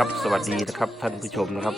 ครับสวัสดีนะครับท่านผู้ชมนะครับ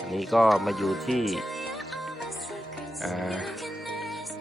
วันนี้ก็มาอยู่ที่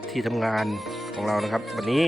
ที่ทำงานของเรานะครับ วันนี้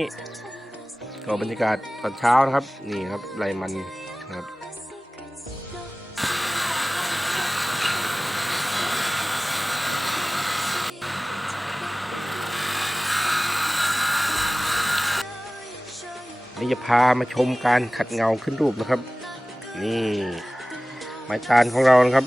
ก็บรรยากาศตอนเช้านะครับ นี่ครับไรมันนะครับนี่จะพามาชมการขัดเงาขึ้นรูปนะครับ นี่ ไม้ตาลของเรานะครับ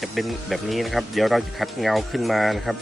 จะเป็นแบบนี้นะครับ เดี๋ยวเราจะขัดเงาขึ้นมานะครับ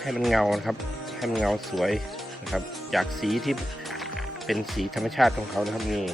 ให้มันเงานะครับ ให้มันเงาสวยนะครับ จากสีที่เป็นสีธรรมชาติของเขานะครับนี่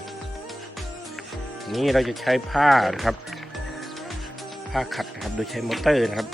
นี่เราจะใช้ผ้านะครับ ผ้าขัดนะครับ โดยใช้มอเตอร์นะครับ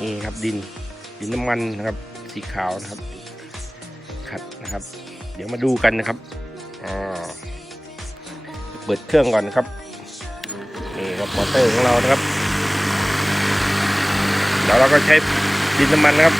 นี่ครับดินดินน้ำมันนะครับสีขาวนะครับ ขัดนะครับ เดี๋ยวมาดูกันนะครับอ่า เปิดเครื่องก่อนครับนี่ครับมอเตอร์ของเรานะครับเดี๋ยวเราก็ใช้ดินน้ำมันนะครับ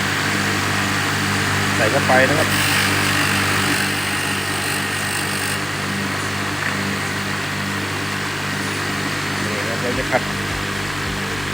ใส่เข้าไปนะครับนี่ครับเราจะขัด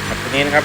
ขัดตรงนี้นะครับ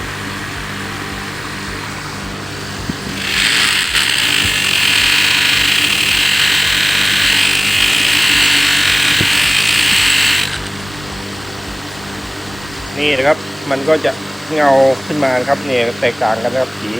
นี่นะครับ มันก็จะเงาขึ้นมานครับเนี่ยแตกต่างกันนะครับสี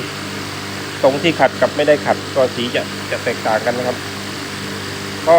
ตรงที่ขัดกับไม่ได้ขัดก็สีจะจะแตกต่างกันนะครับ ก็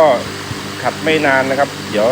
ขัดไม่นานนะครับ เดี๋ยว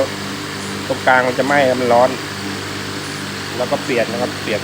ตรงกลางมันจะไหม้มันร้อน แล้วก็เปลี่ยนนะครับ เปลี่ยน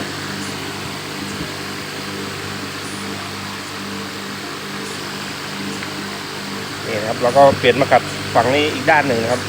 นี่นะครับ แล้วก็เปลี่ยนมาขัดฝั่งนี้อีกด้านหนึ่งนะครับ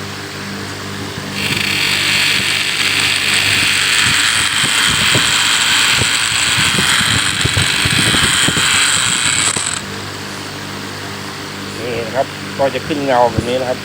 นี่นะครับ ก็จะขึ้นเงาแบบนี้นะครับ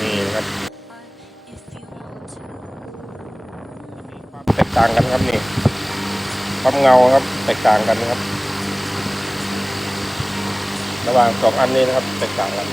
นี่นะครับแตกต่างกันครับนี่ความเงาครับแตกต่างกันนะครับ ระหว่างสองอันนี้นะครับ แตกต่างกัน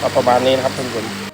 ก็ประมาณนี้นะครับท่านผู้ชม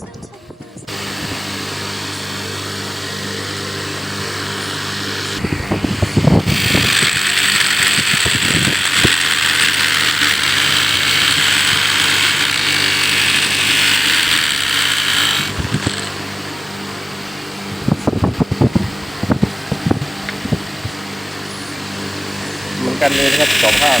กันเลยนะครับสองข้าง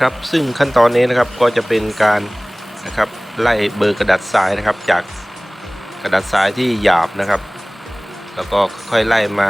ครับซึ่งขั้นตอนนี้นะครับก็จะเป็นการนะครับไล่เบอร์กระดาษทรายนะครับ จากกระดาษทรายที่หยาบนะครับ แล้วก็ค่อยไล่มา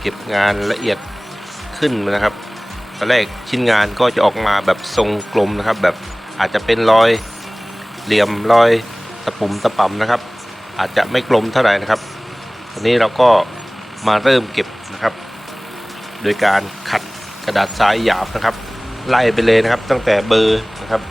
เก็บงานละเอียดขึ้นนะครับ อนแรกชิ้นงานก็จะออกมาแบบทรงกลมนะครับ แบบอาจจะเป็นรอยเหลี่ยมรอยตะปุ่มตะป่ำนะครับ อาจจะไม่กลมเท่าไหร่นะครับตอนนี้เราก็มาเริ่มเก็บนะครับ โดยการขัดกระดาษทรายหยาบนะครับ ไล่ไปเลยนะครับตั้งแต่เบอร์นะครับ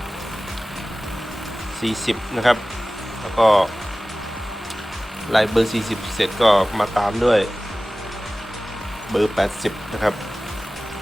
40 นะครับ แล้วก็ไล่เบอร์ 40 เสร็จก็มาตามด้วยเบอร์ 80 นะครับ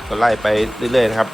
ก็ไล่ไปเรื่อยๆนะครับ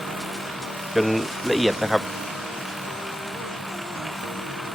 จนละเอียดนะครับ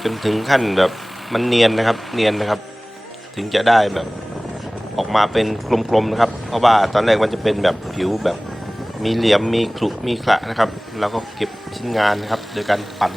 จนถึงขั้นแบบมันเนียนนะครับ เนียนนะครับ ถึงจะได้แบบออกมาเป็นกลมๆนะครับ เพราะว่าตอนแรกมันจะเป็นแบบผิวแบบมีเหลี่ยมมีขรุมีขระนะครับ แล้วก็เก็บชิ้นงานนะครับ โดยการปั่น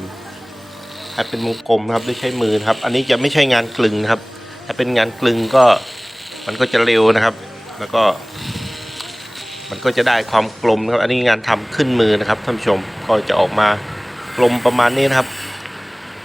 ให้เป็นวงกลมนะครับด้วยใช้มือนะครับ อันนี้จะไม่ใช่งานกลึงนะครับ ถ้าเป็นงานกลึงก็มันก็จะเร็วนะครับ แล้วก็ มันก็จะได้ความกลมนะครับ อันนี้งานทำขึ้นมือนะครับท่านผู้ชมก็จะออกมากลมประมาณนี้นะครับ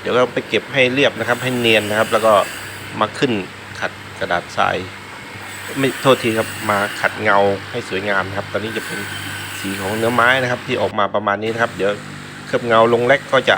เดี๋ยวก็ไปเก็บให้เรียบนะครับ ให้เนียนนะครับ แล้วก็มาขึ้นขัดกระดาษทรายไม่โทษทีครับมาขัดเงาให้สวยงามนะครับ ตอนนี้จะเป็นสีของเนื้อไม้นะครับ ที่ออกมาประมาณนี้นะครับ เดี๋ยวเคลือบเงาลงแรกก็จะ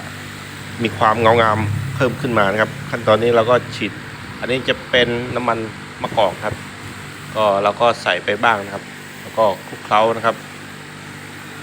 มีความเงางามเพิ่มขึ้นมานะครับ ขั้นตอนนี้เราก็ฉีด อันนี้จะเป็นน้ำมันมะกอกครับ ก็เราก็ใส่ไปบ้างนะครับ แล้วก็คลุกเคล้านะครับ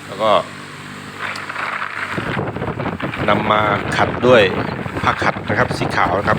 แล้วก็นำมาขัดด้วยผ้าขัดนะครับสีขาวนะครับ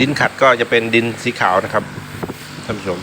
ดินขัดก็จะเป็นดินสีขาวนะครับท่านผู้ชม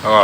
แล้วก็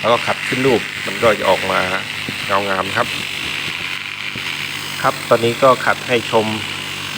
แล้วก็ขัดขึ้นรูปมันก็จะออกมาเงางามครับ ครับตอนนี้ก็ขัดให้ชม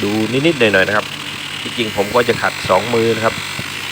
ดูนิดๆหน่อยๆนะครับจริงๆผมก็จะขัด 2 มือนะครับ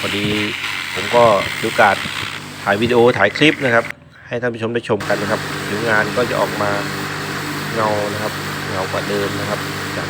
พอดีผมก็มีโอกาสถ่ายวิดีโอถ่ายคลิปนะครับ ให้ท่านผู้ชมได้ชมกันนะครับผิวงานก็จะออกมาเงานะครับ เงากว่าเดิมนะครับจาก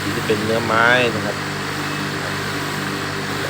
สีที่เป็นเนื้อไม้นะครับ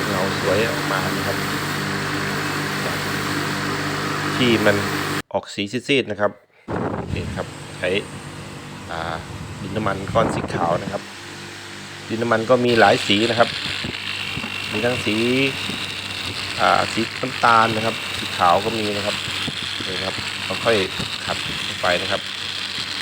เงาสวยออกมานะครับ ที่มันออกสีซีดๆนะครับนี่ครับใช้ดินน้ำมันก้อนสีขาวนะครับ ดินน้ำมันก็มีหลายสีนะครับ มีทั้งสีสีน้ำตาลนะครับ สีขาวก็มีนะครับ นี่ครับเราค่อยขัดไปนะครับ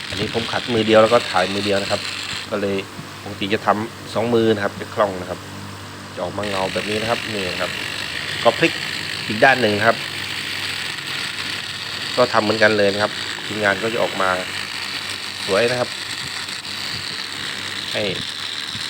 อันนี้ผมขัดมือเดียวแล้วก็ถ่ายมือเดียวนะครับ ก็เลยปกติจะทำสองมือนะครับจะคล่องนะครับจะออกมาเงาแบบนี้นะครับนี่นครับ ก็พลิกอีกด้านหนึ่งครับ ก็ทำเหมือนกันเลยนะครับทีมงานก็จะออกมาสวยนะครับ ให้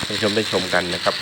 ท่านชมได้ชมกันนะครับ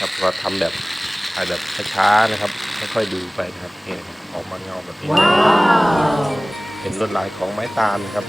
ครับก็ทำแบบ ถ่ายแบบช้าๆนะครับค่อยๆดูไปนะครับนี่นะครับออกมาเงาแบบนี้เป็นลวดลายของไม้ตาลนะครับ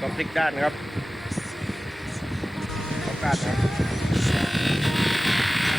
ก็พลิกด้านนะครับสองด้านนะครับ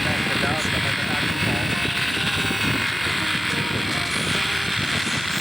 ด้านเสร็จแล้วจะไปด้านที่สอง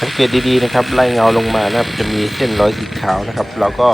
สังเกตดีๆนะครับไล่เงาลงมานะครับจะมีเส้นรอยสีขาวนะครับ เราก็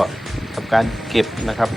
ทำการเก็บนะครับ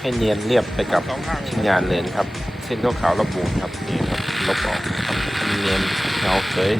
ให้เนียนเรียบไปกับชิ้นงานเลยนะครับ เส้นขาวๆระบุครับนี่ครับลบออกนะครับให้มันเนียนเงาสวย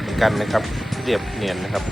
เหมือนกันนะครับ เรียบเนียนนะครับ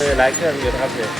เออหลายเครื่องอยู่นะครับเนี่ย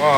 ก็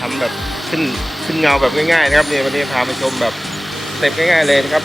ทำแบบขึ้นขึ้นเงาแบบง่ายๆนะครับเนี่ยวันนี้พามาชมแบบสเต็ปง่ายๆเลยนะครับ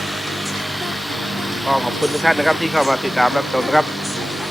ก็ขอบคุณทุกท่านนะครับ ที่เข้ามาติดตามรับชมนะครับ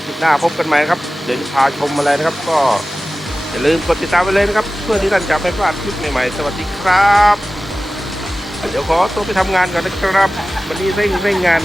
คลิปหน้าพบกันใหม่นะครับ เดี๋ยวจะพาชมอะไรนะครับ ก็อย่าลืมกดติดตามไปเลยนะครับ เพื่อที่ท่านจะไม่พลาดคลิปใหม่ๆ สวัสดีครับ เดี๋ยวขอตัวไปทำงานก่อนนะครับ วันนี้เร่งเร่งงาน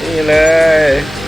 นี่เลย